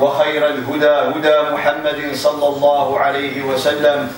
وخير الهدى هدى محمد صلى الله عليه وسلم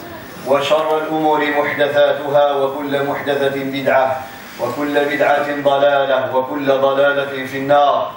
وشر الأمور محدثاتها وكل محدثة بدعة وكل بدعة ضلالة وكل ضلالة في النار.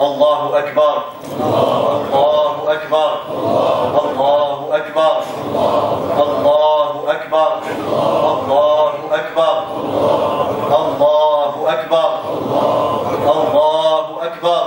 الله أكبر. الله أكبر. الله أكبر. الله أكبر. الله أكبر الله أكبر الله أكبر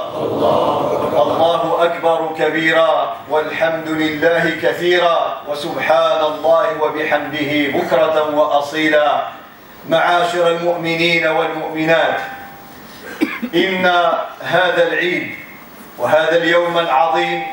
الله أكبر كبيرا والحمد لله كثيرا وسبحان الله وبحمده بكرة وأصيلا. معاشر المؤمنين والمؤمنات إن هذا العيد وهذا اليوم العظيم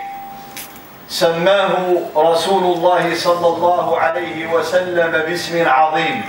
سماه رسول الله صلى الله عليه وسلم باسم عظيم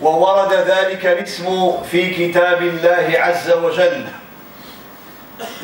وورد ذلك الاسم في كتاب الله عز وجل.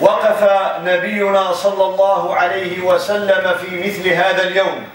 وقف نبينا صلى الله عليه وسلم في مثل هذا اليوم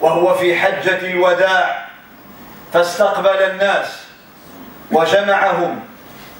وهو في حجة الوداع فاستقبل الناس وجمعهم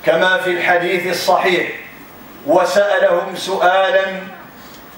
كما في الحديث الصحيح وسألهم سؤالا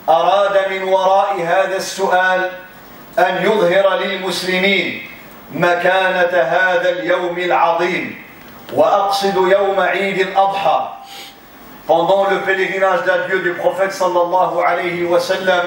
أراد من وراء هذا السؤال أن يظهر للمسلمين مكانة هذا اليوم العظيم وأقصد يوم عيد الأضحى. Pendant le pèlerinage d'adieu du prophète sallallahu alayhi wa sallam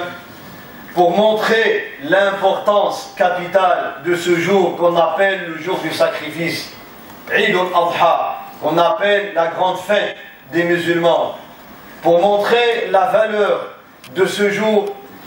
pour montrer l'importance capitale de ce jour qu'on appelle le jour du sacrifice, Eid al-Adha, qu'on appelle la grande fête des musulmans. Pour montrer la valeur de ce jour,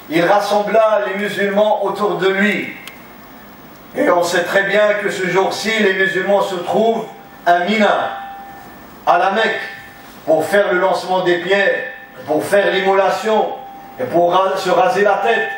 il rassembla les musulmans autour de lui. Et on sait très bien que ce jour-ci, les musulmans se trouvent à Mina, à la Mecque, pour faire le lancement des pierres, pour faire l'immolation et pour se raser la tête.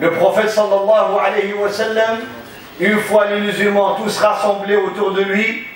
Le prophète sallallahu alayhi wa sallam, une fois les musulmans tous rassemblés autour de lui,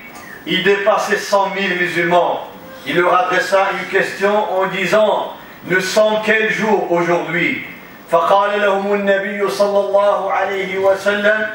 il dépassait 100 000 musulmans. Il leur adressa une question en disant Nous sommes quel jour aujourd'hui فقال لهم النبي صلى الله عليه وسلم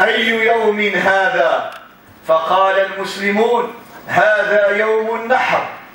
أي يوم هذا فقال المسلمون هذا يوم النحر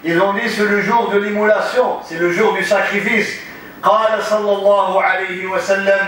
Ils ont dit c'est le jour de l'immolation, c'est le jour du sacrifice. قال صلى الله عليه وسلم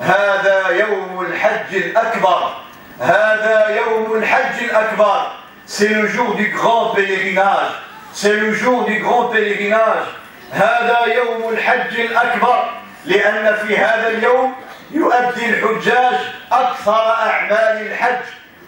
هذا يوم الحج الأكبر هذا يوم الحج الأكبر C'est le jour du grand pèlerinage. C'est le jour du grand pèlerinage. هذا يوم الحج الأكبر لأن في هذا اليوم يؤدي الحجاج أكثر أعمال الحج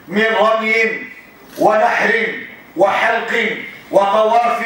من رمي ونحر وحلق وطواف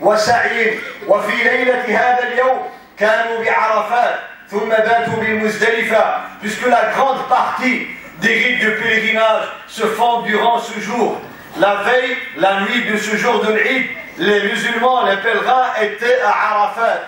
وسعي وفي ليلة هذا اليوم كانوا بعرفات ثم باتوا بمزدلفة puisque la grande partie des rites de pèlerinage se font durant ce jour. La veille, la nuit de ce jour de l'Eid, les musulmans, les pèlerins étaient à Arafat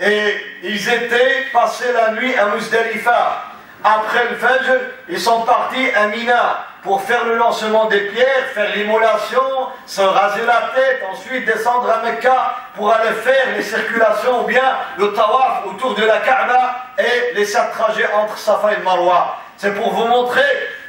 et ils étaient passés la nuit à Muzdalifa. Après le Fajr, ils sont partis à Mina pour faire le lancement des pierres, faire l'immolation, se raser la tête, ensuite descendre à Mecca pour aller faire les circulations ou bien le tawaf autour de la Kaaba et les sept trajets entre Safa et Marwa. C'est pour vous montrer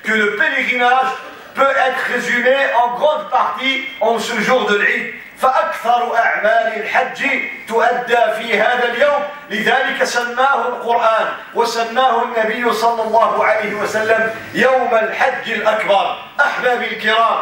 que le pèlerinage peut être résumé en grande partie en ce jour de l'Eid. فأكثر أعمال الحج تؤدى في هذا اليوم. لذلك سماه القرآن وسماه النبي صلى الله عليه وسلم يوم الحج الأكبر. أحبابي الكرام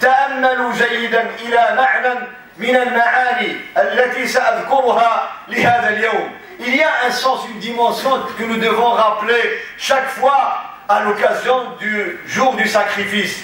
تأملوا جيدا إلى معنى من المعاني التي سأذكرها لهذا اليوم. Il y a un sens, une dimension que nous devons rappeler chaque fois à l'occasion du jour du sacrifice.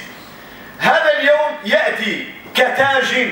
هذا اليوم يأتي كتاج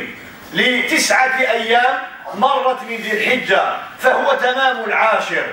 لتسعة أيام مرت من ذي الحجة فهو تمام العاشر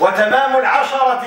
وتمام العشرة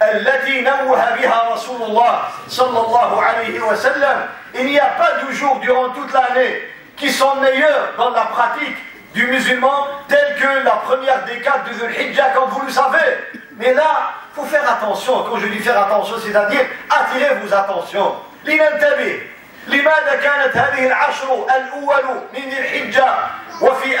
التي نوه بها رسول الله صلى الله عليه وسلم Il n'y a pas de jour durant toute l'année qui sont meilleurs dans la pratique du musulman tel que la première décade de Dhul Hijjah, comme vous le savez. Mais là, il faut faire attention. Quand je dis faire attention, c'est-à-dire attirez vos attentions. لننتبه لماذا كانت هذه العشر الأول من ذي الحجة وفي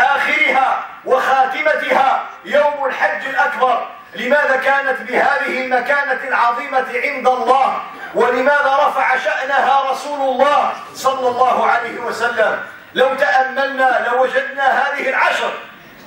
آخرها وخاتمتها يوم الحج الأكبر؟ لماذا كانت بهذه المكانة العظيمة عند الله؟ ولماذا رفع شأنها رسول الله صلى الله عليه وسلم؟ لو تأملنا لوجدنا هذه العشر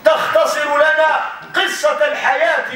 تختصر لنا قصة الحياة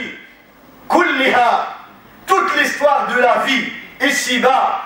كلها. Toute l'histoire de la vie ici-bas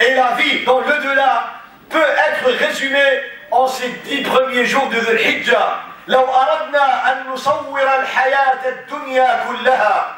et la vie dans l'au-delà peut être résumée en ces dix premiers jours de Dhul Hijjah. لو أردنا أن نصور الحياة الدنيا كلها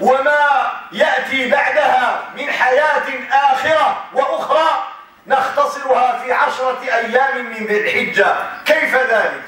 وما يأتي بعدها من حياة آخرة وأخرى نختصرها في عشرة أيام من ذي الحجة كيف ذلك؟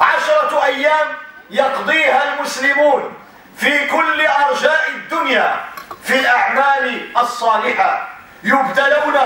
عشرة أيام يقضيها المسلمون في كل أرجاء الدنيا في الأعمال الصالحة يبتلون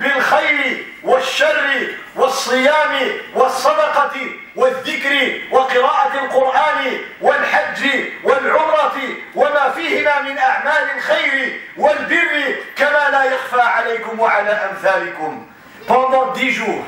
بالخير والشر والصيام والصدقة والذكر وقراءة القرآن والحج والعمرة وما فيهما من أعمال الخير والبر كما لا يخفى عليكم وعلى أمثالكم Pendant dix jours,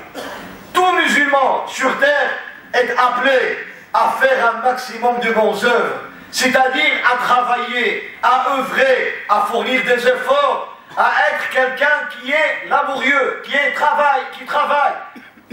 tout musulman sur terre est appelé à faire un maximum de bonnes œuvres, c'est-à-dire à travailler, à œuvrer, à fournir des efforts quelqu'un qui est laborieux, qui est travail, qui travaille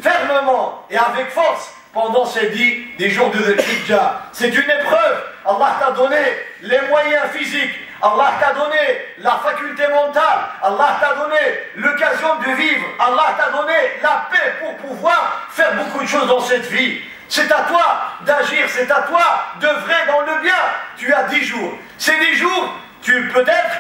fermement et avec force pendant ces dix, des jours de Hijjah. C'est une épreuve. Allah t'a donné les moyens physiques. Allah t'a donné la faculté mentale. Allah t'a donné l'occasion de vivre. Allah t'a donné la paix pour pouvoir faire beaucoup de choses dans cette vie. C'est à toi d'agir, c'est à toi d'œuvrer dans le bien. Tu as dix jours. Ces dix jours, tu peux être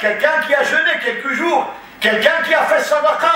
quelqu'un qui a jeûné quelques jours, quelqu'un qui a fait sadaqa,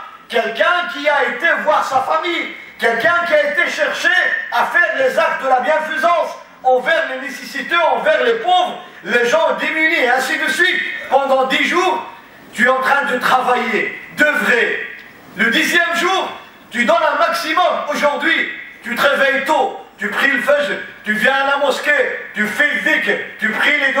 quelqu'un qui a été voir sa famille, quelqu'un qui a été chercher à faire les actes de la bienfaisance envers les nécessiteux, envers les pauvres, les gens démunis, ainsi de suite. Pendant dix jours, tu es en train de travailler, d'œuvrer. Le dixième jour, tu donnes un maximum. Aujourd'hui, tu te réveilles tôt, tu pries le fajr, tu viens à la mosquée, tu fais le tu pries les deux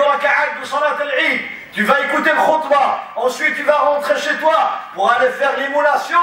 raka'at de salat al-Eid, tu vas écouter le khutbah, ensuite tu vas rentrer chez toi pour aller faire l'émulation,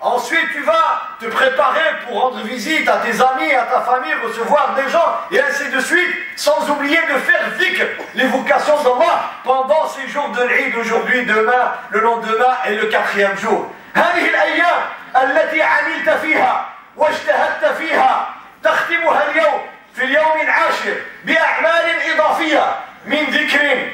ensuite tu vas te préparer pour rendre visite à tes amis, à ta famille, recevoir des gens, et ainsi de suite, sans oublier de faire dhikr, l'évocation d'Allah, pendant ces jours de l'Eid, aujourd'hui, demain, le lendemain et le quatrième jour. هذه الأيام التي عملت فيها واجتهدت فيها تختمها اليوم في اليوم العاشر بأعمال إضافية من ذكر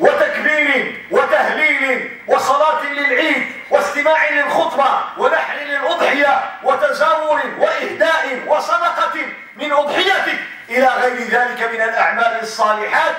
وتكبير وتهليل وصلاة للعيد واستماع للخطبة ونحر للأضحية وتزاور وإهداء وصدقة من أضحيتك إلى غير ذلك من الأعمال الصالحات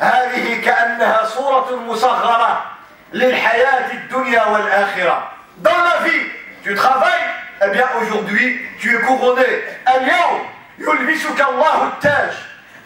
هذه كأنها صورة مصغرة للحياة الدنيا والآخرة Dans la vie, tu travailles, eh bien aujourd'hui, tu es couronné. اليوم يلبسك الله التاج.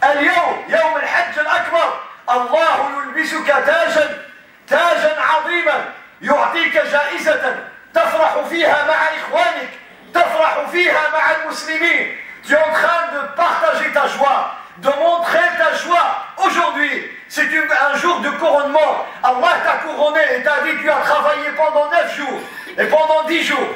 اليوم يوم الحج الأكبر الله يلبسك تاجا تاجا عظيما يعطيك جائزة تفرح فيها مع إخوانك تفرح فيها مع المسلمين Tu es en train de partager ta joie, de montrer ta joie. Aujourd'hui, c'est un jour de couronnement. Allah t'a couronné et t'a dit tu as travaillé pendant neuf jours et pendant dix jours.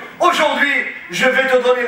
Aujourd'hui, je vais te donner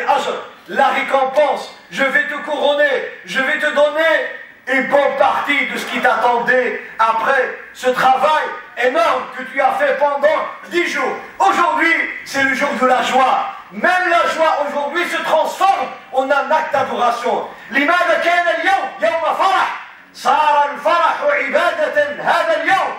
la récompense. Je vais te couronner. Je vais te donner une bonne partie de ce qui t'attendait après ce travail énorme que tu as fait pendant dix jours. Aujourd'hui, c'est le jour de la joie. Même la joie aujourd'hui se transforme en un acte d'adoration. لماذا كان اليوم يوم فرح صار الفرح عبادة هذا اليوم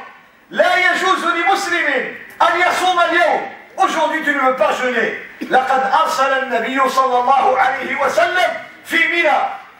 لا يجوز لمسلم أن يصوم اليوم Aujourd'hui, tu ne veux pas jeûner. لقد أرسل النبي صلى الله عليه وسلم في منى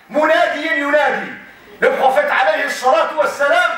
مناديا ينادي Le prophète alayhi wassalam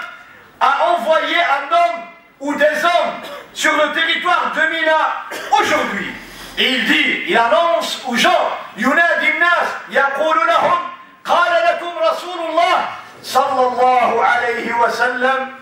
a envoyé un homme ou des hommes sur le territoire de Mina aujourd'hui. Et il dit, il annonce aux gens, ينادي الناس يقول لهم قال لكم رسول الله صلى الله عليه وسلم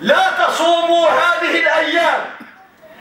لا تصوموا هذه الأيام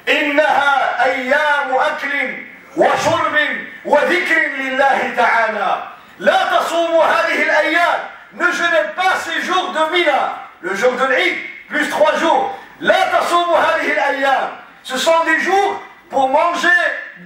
إنها أيام أكل وشرب وذكر لله تعالى لا تصوموا هذه الأيام ne jeûnez pas ces jours de Mina, le jour de l'Eid, plus trois jours. La تصوموا هذه الأيام ce sont des jours pour manger,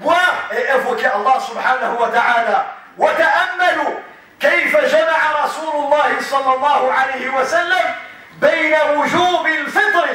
boire et évoquer Allah subhanahu wa ta'ala. وتأملوا كيف جمع رسول الله صلى الله عليه وسلم بين وجوب الفطر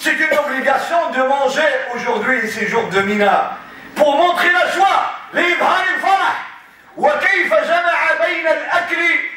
C'est une obligation de manger aujourd'hui ces jours de Mina pour montrer la joie, l'Ibhan al-Farah. وكيف جمع بين الأكل والشرب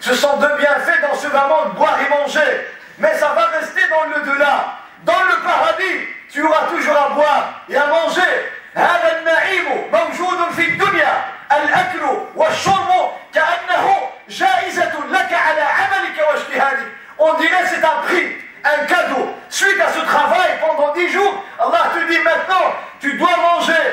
Ce sont deux bienfaits dans ce bas monde, boire et manger. Mais ça va rester dans le delà. Dans le paradis, tu auras toujours à boire et à manger. هذا النعيم موجود في الدنيا الأكل والشرب كأنه جائزة لك على عملك واجتهادك On dirait c'est un prix, un cadeau. Suite à ce travail pendant dix jours, Allah te dit maintenant, tu dois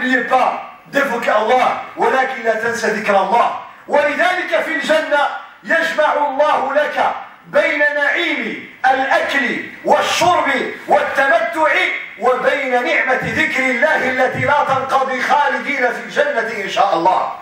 n'oubliez pas d'évoquer Allah. ولكن لا تنسى ذكر الله. ولذلك في الجنة يجمع الله لك بين نعيم الأكل والشرب والتمتع وبين نعمة ذكر الله التي لا تنقضي خالدين في الجنة إن شاء الله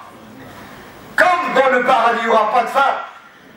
Comme dans le paradis, il n'y aura pas de faim,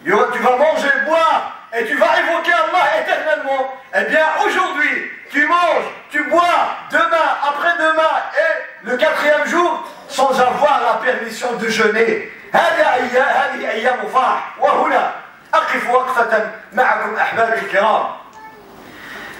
tu vas manger, boire, et tu vas évoquer Allah éternellement. Eh bien, aujourd'hui, tu manges, tu bois, demain, après-demain, et le quatrième jour, sans avoir la permission de jeûner. هذه أيام فرح وهنا أقف وقفة معكم أحبابي الكرام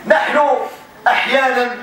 نحن أحيانا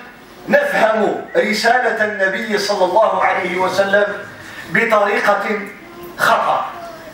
نفهم رسالة النبي صلى الله عليه وسلم بطريقة خطأ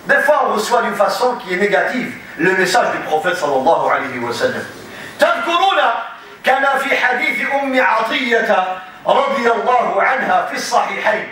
Des fois, on reçoit d'une façon qui est négative le message du prophète صلى الله عليه وسلم. تذكرون كان في حديث أم عطية رضي الله عنها في الصحيحين.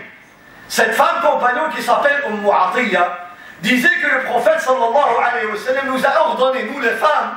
Cette femme compagnon qui s'appelle Umm Atiyya disait que le prophète sallallahu alayhi wa sallam nous a ordonné, nous les femmes,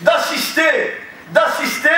d'assister, d'assister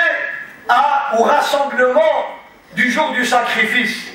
au rassemblement du jour du sacrifice.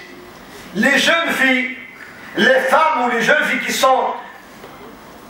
Les jeunes filles, les femmes ou les jeunes filles qui sont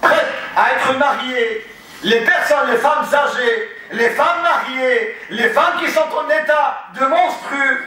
prêtes à être mariées, les personnes, les femmes âgées, les femmes mariées, les femmes qui sont en état de monstrueux,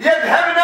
يذهبن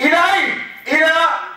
إلى أين؟ إلى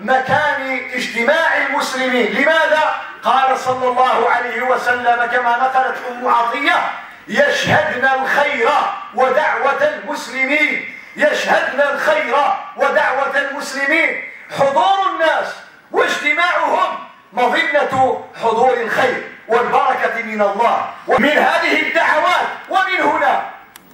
مكان اجتماع المسلمين لماذا؟ قال صلى الله عليه وسلم كما نقلت أم عطية يشهدن الخير ودعوة المسلمين يشهدن الخير ودعوة المسلمين حضور الناس واجتماعهم مظنة حضور الخير والبركة من الله ومن هذه الدعوات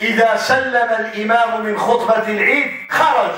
إذا سلم الإمام من خطبة العيد خرج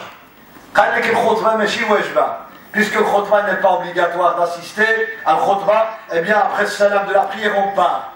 قال لك الخطبة ماشي واجبة puisque le khutbah n'est pas obligatoire d'assister à le khutbah, eh bien après le salam de la prière on part.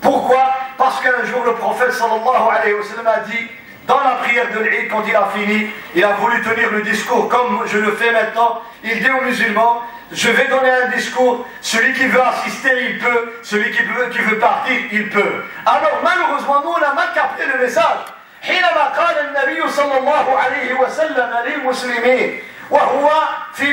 Pourquoi Parce qu'un jour le prophète sallallahu alayhi wa sallam a dit dans la prière de l'Eid, quand il a fini, il a voulu tenir le discours comme je le fais maintenant. Il dit aux musulmans, je vais donner un discours, celui qui veut assister, il peut, celui qui veut, qui veut partir, il peut. Alors malheureusement, nous, on a mal capté le message. حينما قال النبي صلى الله عليه وسلم للمسلمين وهو في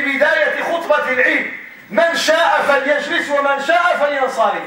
بداية خطبة العيد من شاء فليجلس ومن شاء فلينصرف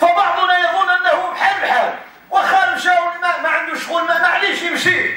فبعضنا يظن أنه بحال بحال وخارج شاول ما, ما عنده شغل ما معليش يمشي.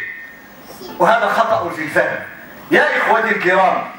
وهذا خطأ في الفهم. يا إخوتي الكرام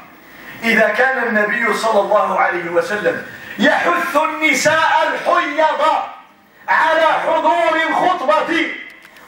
إذا كان النبي صلى الله عليه وسلم يحث النساء الحيض على حضور الخطبة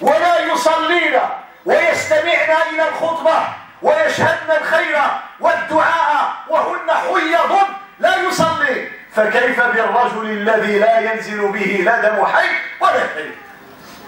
ولا يصلين ويستمعن إلى الخطبة ويشهدن الخير والدعاء وهن حيض لا يصلي. فكيف بالرجل الذي لا ينزل به لا دم حي ولا حي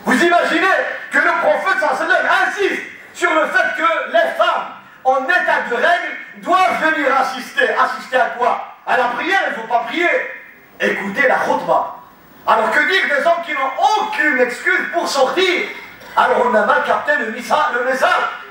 Vous imaginez que le prophète sallam insiste sur le fait que les femmes en état de règle doivent venir assister. Assister à quoi À la prière, il ne faut pas prier. Écoutez la khutbah. Alors que dire des hommes qui n'ont aucune excuse pour sortir Alors on a mal capté le message.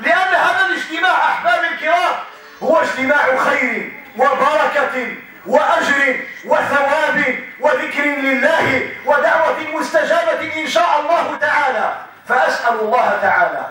لأن هذا الاجتماع أحباب الكرام هو اجتماع خير وبركة وأجر وثواب وذكر لله ودعوة مستجابة إن شاء الله تعالى. فأسأل الله تعالى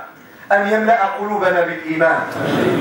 أن يملأ قلوبنا بالإيمان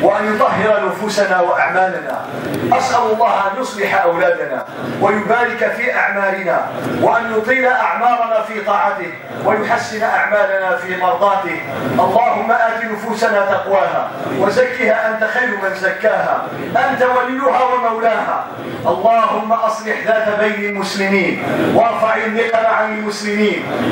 وأن يطهر نفوسنا وأعمالنا. أسأل الله أن يصلح أولادنا ويبارك في أعمالنا وأن يطيل أعمارنا في طاعته ويحسن أعمالنا في مرضاته. اللهم آت نفوسنا تقواها وزكها أنت خير من زكاها. أنت وليها ومولاها. اللهم أصلح ذات بين المسلمين وارفع النقم عن المسلمين.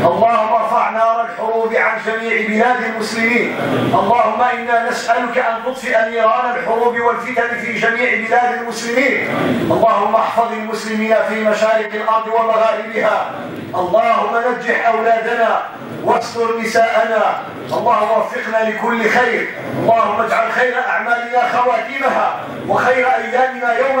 اللهم ارفع نار الحروب عن جميع بلاد المسلمين. اللهم إنا نسألك أن تطفئ نيران الحروب والفتن في جميع بلاد المسلمين. اللهم احفظ المسلمين في مشارق الأرض ومغاربها. اللهم نجح أولادنا واستر نساءنا. اللهم وفقنا لكل خير. اللهم اجعل خير أعمالنا خواتيمها وخير أيامنا يوم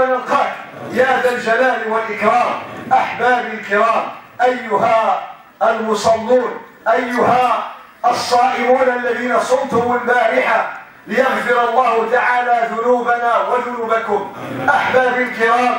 نلقاك. يا ذا الجلال والإكرام. أحبابي الكرام أيها المصلون أيها الصائمون الذين صمتم البارحة ليغفر الله تعالى ذنوبنا وذنوبكم. أحبابي الكرام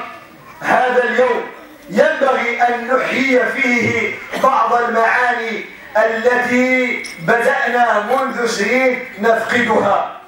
هذا اليوم ينبغي أن نحيي فيه بعض المعاني التي بدأنا منذ سنين نفقدها.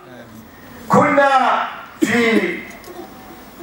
كنا في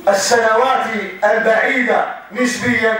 السنوات البعيدة نسبيا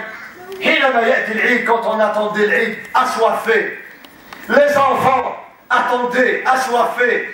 حينما يأتي العيد on attendait العيد assoiffé les enfants attendaient assoiffés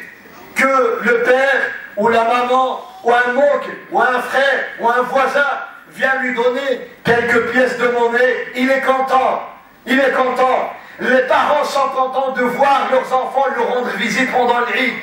que le père ou la maman ou un oncle ou un frère ou un voisin vienne lui donner quelques pièces de monnaie. Il est content. Il est content. Les parents sont contents de voir leurs enfants leur rendre visite pendant l'Eid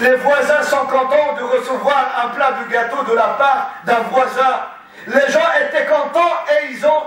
les voisins sont contents de recevoir un plat de gâteau de la part d'un voisin. Les gens étaient contents et ils ont,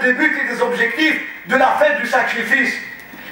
des buts et des objectifs de la fête du sacrifice.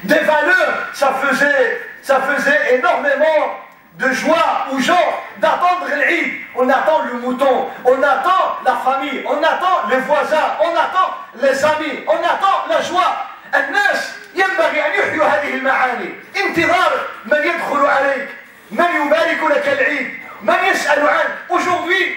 Des valeurs, ça faisait, ça faisait énormément de joie aux gens d'attendre l'Eid. On attend le mouton, on attend la famille, on attend les voisins, on attend les amis, on attend la joie. الناس ينبغي أن يحيوا هذه المعاني انتظار من يدخل عليك من يبارك لك العيد من يسأل عنك aujourd'hui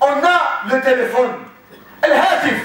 on a le téléphone الهاتف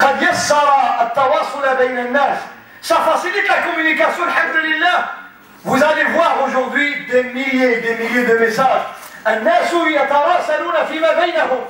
قد يسر التواصل بين الناس. Ça facilite la communication alhamdulillah. Vous allez voir aujourd'hui des milliers des milliers de messages. الناس يتراسلون فيما بينهم.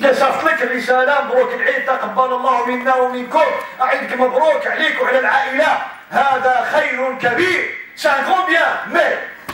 يصف لك رسالة مبروك العيد تقبل الله منا ومنكم عيدك مبروك عليك وعلى العائلة هذا خير كبير سان بيان مي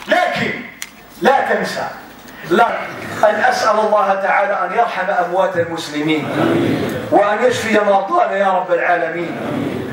لكن لا تنسى لا أن أسأل الله تعالى أن يرحم أموات المسلمين وأن يشفي مرضانا يا رب العالمين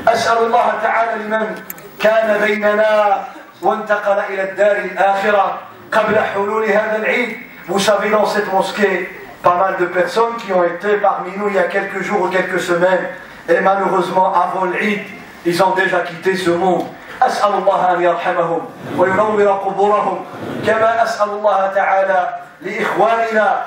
أسأل الله تعالى لمن كان بيننا وانتقل إلى الدار الآخرة قبل حلول هذا العيد Vous savez, dans cette mosquée, pas mal de personnes qui ont été parmi nous il y a quelques jours ou quelques semaines. Et malheureusement, avant l'Eid, ils ont déjà quitté ce monde. أسأل الله أن يرحمهم وينور قبورهم كما أسأل الله تعالى لإخواننا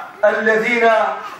الذين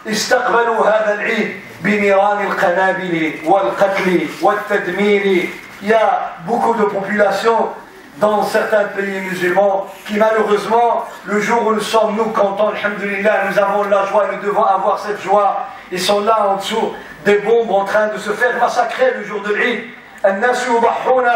استقبلوا هذا العيد بنيران القنابل والقتل والتدمير Il y a beaucoup de populations dans certains pays musulmans qui malheureusement, le jour où nous sommes nous contents, alhamdulillah, nous avons la joie et nous devons avoir cette joie, ils sont là en dessous des bombes en train de se faire massacrer le jour de l'Eid. الناس يضحون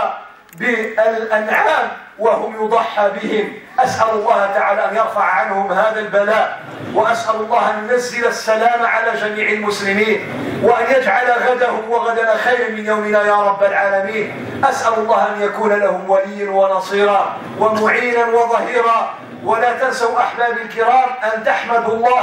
بالأنعام وهم يضحى بهم. أسأل الله تعالى أن يرفع عنهم هذا البلاء وأسأل الله أن ينزل السلام على جميع المسلمين وأن يجعل غدهم وغدنا خير من يومنا يا رب العالمين. أسأل الله أن يكون لهم وليا ونصيرا ومعينا وظهيرا. ولا تنسوا أحبابي الكرام أن تحمدوا الله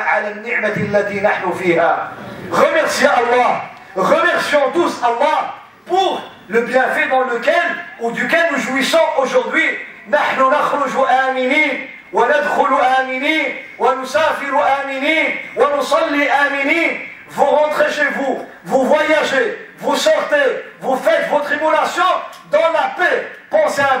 على النعمة التي نحن فيها. Remerciez Allah, remercions tous Allah pour le bienfait dans lequel ou duquel nous jouissons aujourd'hui. نحن نخرج آمنين وندخل آمنين ونسافر آمنين ونصلي آمنين Vous rentrez chez vous, vous voyagez, vous sortez, vous faites votre émulation dans la paix. Pensez un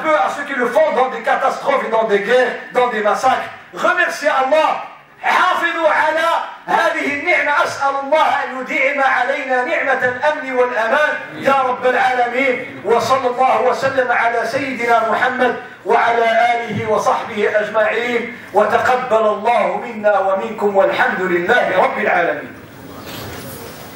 peu à ceux qui le font dans des catastrophes et dans des guerres, dans des massacres. Remerciez Allah. حافظوا على هذه النعمة. أسأل الله أن يديم علينا نعمة الأمن والأمان. يا رب العالمين. وصلى الله وسلم على سيدنا محمد وعلى آله وصحبه أجمعين. وتقبل الله منا ومنكم والحمد لله رب العالمين.